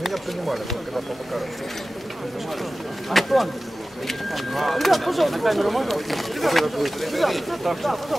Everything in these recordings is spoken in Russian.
Меня принимали, вот, когда по Макарову.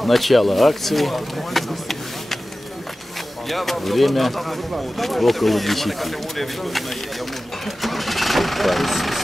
Начало акции. Время около 10.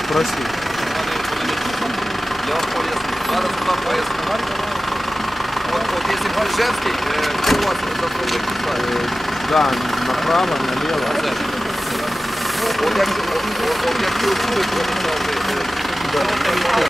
Спроси. Я вам поясню. Зараз вам поясню. От, от якщо Брижевський, е, то у вас Китай. Да, направо, налево. От якщо, от, от, якщо ви помічали,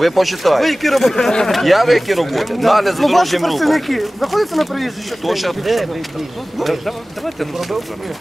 ви почитайте. Ви які роботи? Я в якій роботі? Далі за Ну, ваші дорожнім рухом. представники знаходяться на проїжджій частині? То що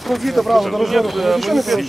Ну, згідно правил дорожнього руху. Нічого не порушує.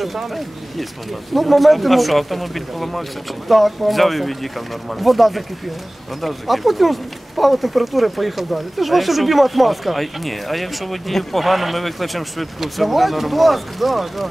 Є момент. Ну, моменти, А ну, що, автомобіль поламався? чи? так, Взяв і поламався. від'їхав нормально. Вода закипіла. Вода А закипіла. потім впала температура і поїхав далі. Це ж А ваша якщо- любима отмазка. А, ні, а якщо водію погано, ми викличемо швидку, все буде Давайте, будь нормально. ласка, да, да.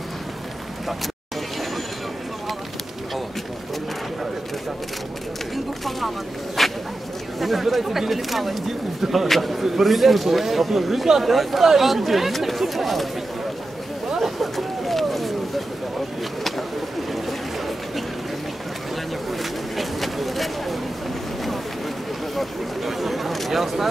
Так, лікалось.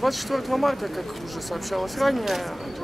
– 24 марта, как уже сообщалось ранее,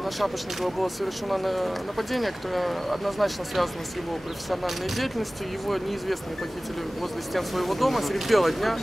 на Шапошникова было совершено на- нападение, которое однозначно связано с его профессиональной деятельностью. Его неизвестные похитили возле стен своего дома средь бела дня,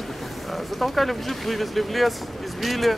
э, затолкали в джип, вывезли в лес, избили.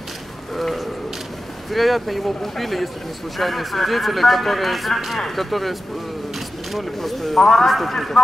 Вероятно, его бы убили, если бы не случайные свидетели, которые, которые э, спугнули просто преступников.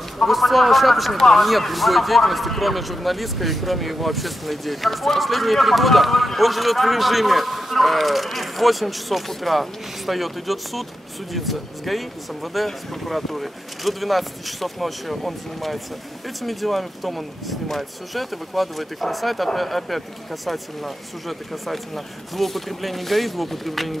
У Вячеслава Шапошникова нет другой деятельности, кроме журналистской и кроме его общественной деятельности. Последние три года он живет в режиме в 8 часов утра встает, идет суд, судится с ГАИ, с МВД, с прокуратурой. До 12 часов ночи он занимается этими делами, потом он снимает сюжеты, выкладывает их на сайт, опя- опять-таки касательно, сюжеты касательно злоупотребления ГАИ, злоупотребления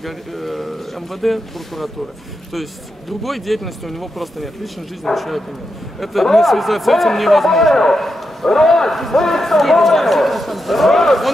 э, МВД, прокуратуры. То есть другой деятельности у него просто нет, личной жизни у человека нет. Это не связать с этим невозможно. Он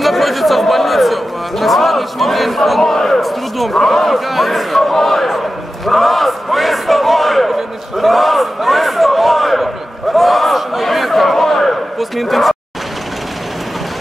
находится в больнице, на сегодняшний день он с трудом передвигается. После интенсивного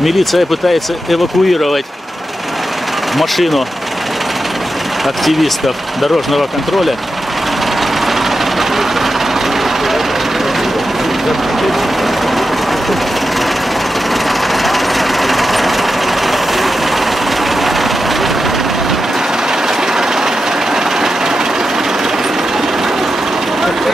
Милиция пытается эвакуировать машину активистов дорожного контроля.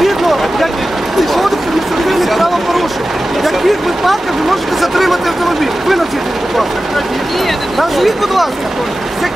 Видно, як підходиться адміністративних правопорушень. Яких випадках ви можете затримати автомобіль? Ви назвіть, будь ласка. Назвіть, будь ласка, Як-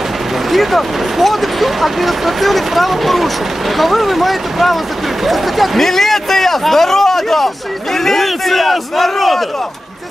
згідно кодексу адміністративних правопорушень. Коли ви маєте право закрити? Це стаття Міліція з народом! Милиция с народом!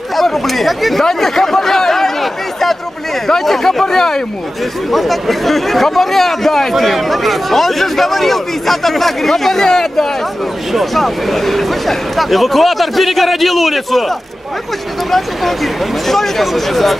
50 рублей! Дайте хабаря! 50 рублей! Дайте хабаря йому! Хабаря дайте! Он же ж говорил 51 гривна! Хабаря дайте! Так, Эвакуатор перегородил улицу! Ви хочете забрати автомобіль. Що він порушує?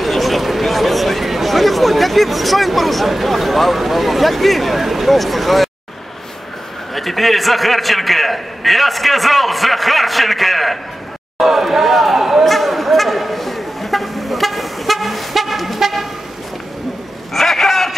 Ви не входите. Які, що він порушує? Які? А теперь Захарченко! Я сказал Захарченко!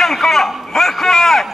Захарченко! Выходь!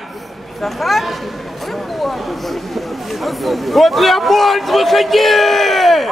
От Леопольд, виходи!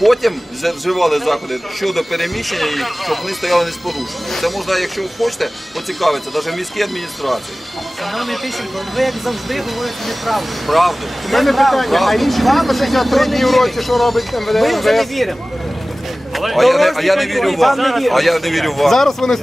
Потім вживали заходи щодо переміщення їх, щоб вони стояли не з порушенням. Це можна, якщо ви хочете, поцікавитися, навіть в міській адміністрації. Шановний Тищенко, ви як завжди говорите неправду. Правду. У мене питання, а інші 363 дні в році, що робить МВД? Ми вже не віримо. А я не, а я не вірю. Вам. А я не вірю в вас. Зараз вони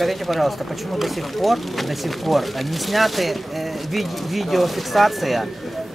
Скажите, пожалуйста, почему до сих пор, до сих пор не сняты э, виде- видеофиксация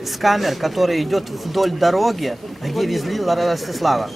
с камер, которая идет вдоль дороги, где везли Лара Ростислава?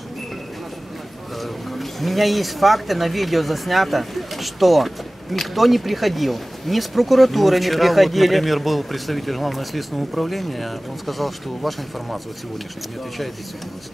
У меня есть факты на видео заснято, что никто не приходил, ни с прокуратуры Ну, не вчера вот, приходили. например, был представитель главного следственного управления, он сказал, что ваша информация вот сегодняшняя не отвечает действительности.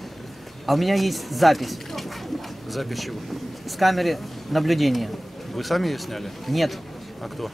А у меня есть запись Запись чего? с камеры наблюдения. Вы сами ее сняли? Нет, А кто?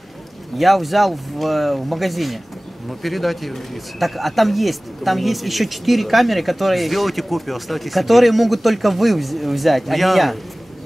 я взял в, э, в магазине. Ну, передайте ее милицию. Так, а там есть, там есть еще четыре камеры, которые, Сделайте копию, оставьте себе. которые могут только вы вз- взять, а Я- не я.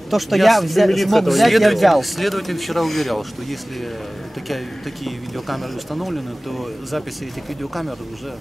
То, что я, взя- смог взять, я Следователь- взял. Следователь вчера уверял, что если такие, такие видеокамеры установлены, то записи этих видеокамер уже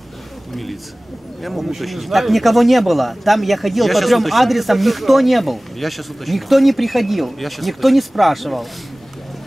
в милиции. Я могу уточнить. Так никого не было. Там я ходил Я по трем уточню. адресам, никто не был. Я сейчас уточню. Никто не приходил, Я никто не спрашивал.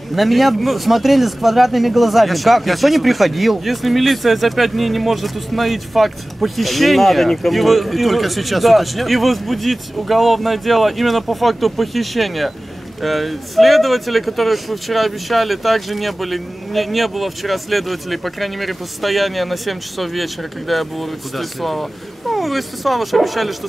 На меня смотрели с квадратными глазами. Я как? я Никто не приходил. Если милиция за пять дней не может установить факт похищения надо никому. и, вы- И и только вы- сейчас да, уточнят. и возбудить уголовное дело именно по факту похищения. Э, Следователи, которых вы вчера обещали, также не были. Не, не было вчера следователей, по крайней мере, по состоянию на 7 часов вечера, когда я был у Ростислава. Ну, у Ростислава же обещали, что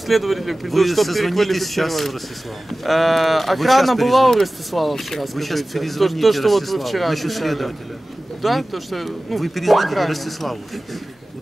следователи придут, Вы чтобы созвонитесь сейчас с Ростиславом. Э, Вы охрана сейчас была у. Ростислава вчера, Вы сейчас скажите? То, перезвоните то, что вот вы Ростиславу вчера насчет следователя. Да, то, что... Ну, Вы перезвоните. Ростиславу.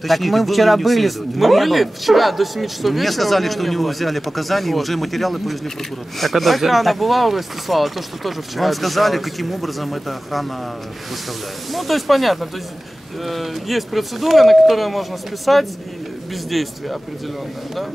Так Уточните, мы был вчера были. Мы не были вчера до 7 часов вечера. Мне сказали, что у не него было. взяли показания, и уже материалы повезли в прокуратуру. Охрана была у Ростислава, то, что тоже вчера Вам сказали, обещалось. каким образом эта охрана выставляет. Ну, то есть понятно, то есть э, есть процедура, на которую можно списать и бездействие определенное, да?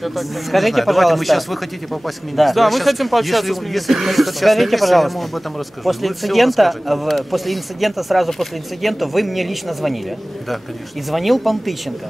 Я так понимаю. Скажите, Знаю, давайте пожалуйста, мы сейчас, вы хотите попасть к министру. Да. Мы щас- хотим пообщаться если, с министром. Если сейчас Скажите, пожалуйста, я ему об этом расскажу. после Вы инцидента, в- после инцидента, сразу после инцидента, вы мне лично звонили. Да, конечно. И звонил пан Тыщенко.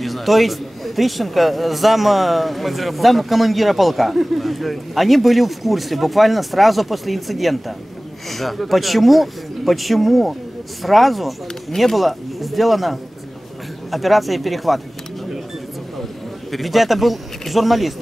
Не знаю. То есть Тыщенко, э, зам, э, зам командира полка. Они были в курсе буквально сразу после инцидента. Да. Почему, почему сразу не было сделана операция перехват? Ведь Перехват, это был журналист.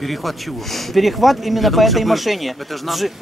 перехват чего? Перехват именно Я по думаю, этой вы- машине. Это же нам... Джип.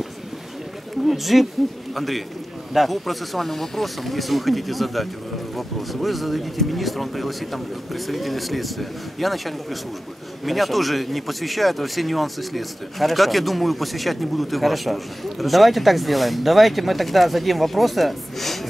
Джип. Андрей, Да. по процессуальным вопросам, если вы хотите задать э, вопросы, вы зададите министру, он пригласит там представителей следствия. Я начальник пресс-службы. Меня тоже не посвящают во все нюансы следствия. Хорошо. Как я думаю, посвящать не будут и Хорошо. вас тоже. Давайте так сделаем. Давайте мы тогда зададим вопросы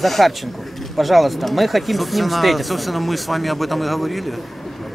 Захарченку. Пожалуйста, мы хотим с ним Собственно, встретиться. собственно, мы с вами об этом и говорили.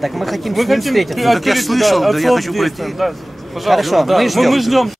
Так мы хотим Мы с ним хотим встретиться. Ну, так я слышал, да, я от хочу пройти. да. Пожалуйста, Хорошо, да. мы ждем. мы ждем.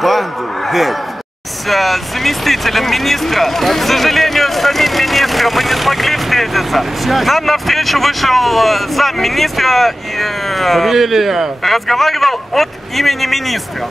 Банду, геть. С э, заместителем министра. К сожалению, с самим министром мы не смогли встретиться. Нам навстречу вышел э, замминистра и э, Фамилия. разговаривал от имени министра.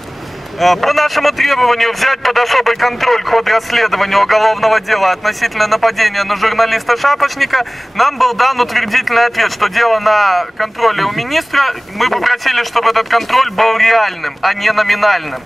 По нашему требованию взять под особый контроль ход расследования уголовного дела относительно нападения на журналиста Шапошника, нам был дан утвердительный ответ, что дело на контроле у министра. Мы попросили, чтобы этот контроль был реальным, а не номинальным.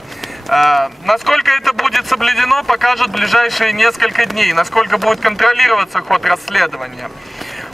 Э, Насколько это будет соблюдено, покажут ближайшие несколько дней, насколько будет контролироваться ход расследования.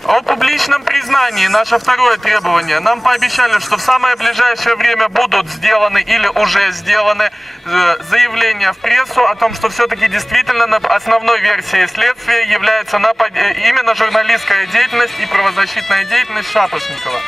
О публичном признании, наше второе требование. Нам пообещали, что в самое ближайшее время будут сделаны или уже сделаны э, заявления в прессу о том, что все-таки действительно на- основной версией следствия является напад- э, именно журналистская деятельность и правозащитная деятельность Шапошникова.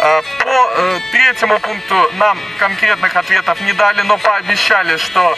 Э, По третьему пункту нам конкретных ответов не дали, но пообещали, что,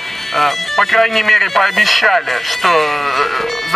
по крайней мере, пообещали, что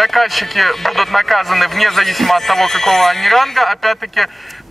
заказчики будут наказаны вне зависимости от того, какого они ранга. Опять-таки,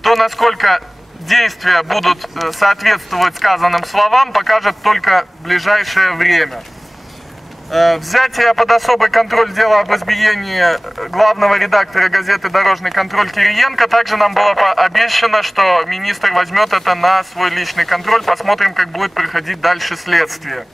то, насколько действия будут э, соответствовать сказанным словам, покажет только ближайшее время. Э, Взятие под особый контроль дела об избиении э, главного редактора газеты «Дорожный контроль» Кириенко. Также нам было обещано, что министр возьмет это на свой личный контроль. Посмотрим, как будет проходить дальше следствие.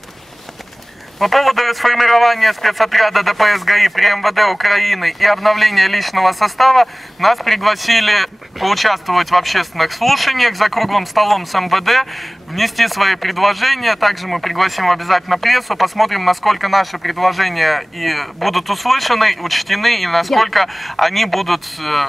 По поводу расформирования спецотряда ДПС ГАИ при МВД Украины и обновления личного состава нас пригласили поучаствовать в общественных слушаниях за круглым столом с МВД, внести свои предложения. Также мы пригласим обязательно прессу, посмотрим, насколько наши предложения и будут услышаны, учтены и насколько они будут э,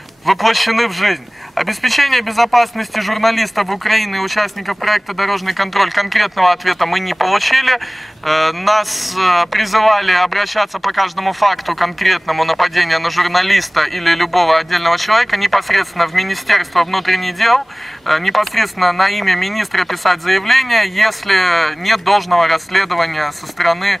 воплощены в жизнь. Обеспечение безопасности журналистов Украины и участников проекта «Дорожный контроль» конкретного ответа мы не получили. Э, Нас э, призывали обращаться по каждому факту конкретному нападения на журналиста или любого отдельного человека непосредственно в Министерство внутренних дел, э, непосредственно на имя министра писать заявление, если нет должного расследования со стороны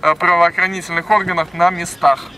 правоохранительных органов на местах.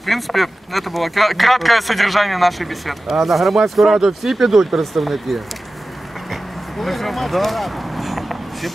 В принципе, это было кра- краткое содержание нашей беседы. А на громадську раду всі підуть представники?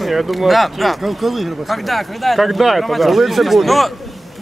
Я думаю, Да, да. когда, когда, Когда это? да? Коли це буде?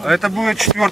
Это будет 4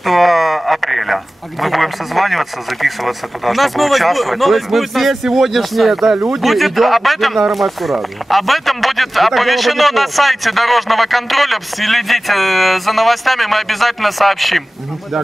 апреля. Мы будем созваниваться, записываться туда, У нас чтобы новость, бу- участвовать. новость Ми будет на всі сьогоднішні да, люди Буде йдемо об этом- на громадську раду. Об этом будет так оповещено было бы на неплохо. сайте дорожного контроля. Следите э, за новостями, мы обязательно сообщим.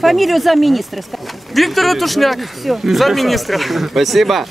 Фамилию замминистра. Виктор Ратушняк, замминистра. Спасибо.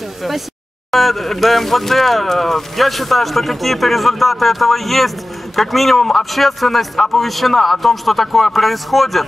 До МВД, э, я считаю, что какие-то результаты этого есть. Как минимум, общественность оповещена о том, что такое происходит.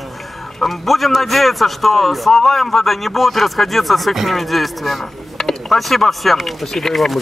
Будем надеяться, что слова МВД не будут расходиться с их действиями. Спасибо всем. Спасибо і вам.